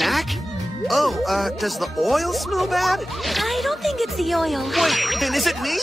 snack? Oh, uh, does the oil smell bad? I don't think it's the oil. Wait, then is it me?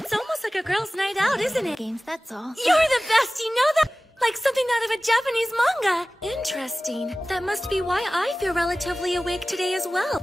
It's almost like a girl's night out, isn't it? Games, that's all. You're the best, you know that? Like something out of a Japanese manga. Interesting. That must be why I feel relatively awake today as well.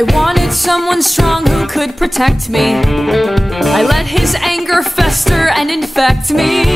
I wanted someone strong who could protect me. I let his anger fester and infect me.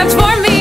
Except for me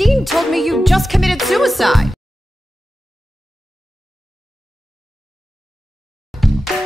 Dean told me you just committed suicide.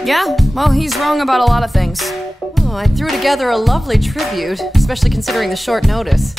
Yeah, well, he's wrong about a lot of things. Oh, I threw together a lovely tribute, especially considering the short notice.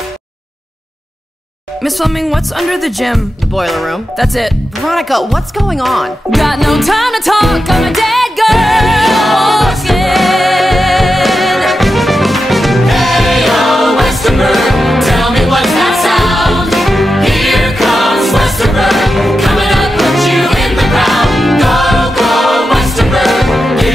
Miss Fleming, what's under the gym? The boiler room. That's it. Veronica, what's going on? Got no time to talk. I'm a dead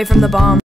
away from the bomb.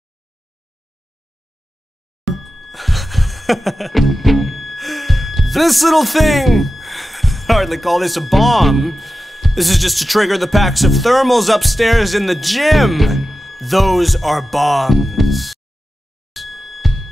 This little thing! Hardly call this a bomb. This is just to trigger the packs of thermals upstairs in the gym. Those are bombs.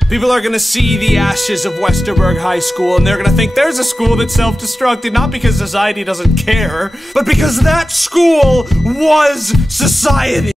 People are gonna see the ashes of Westerberg High School and they're gonna think there's a school that's self destructed, not because society doesn't care, but because that school was society.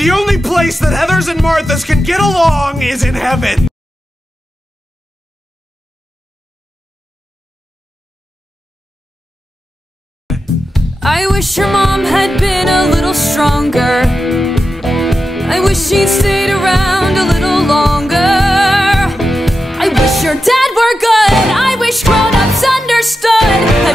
The only place that Heathers and Marthas can get along is in heaven. I wish your mom had been a little stronger. I wish she'd stayed around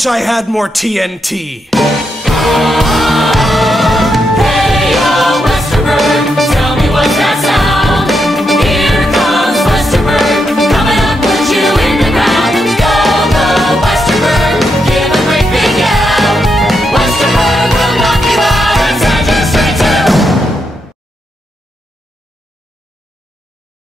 wish I had more TNT.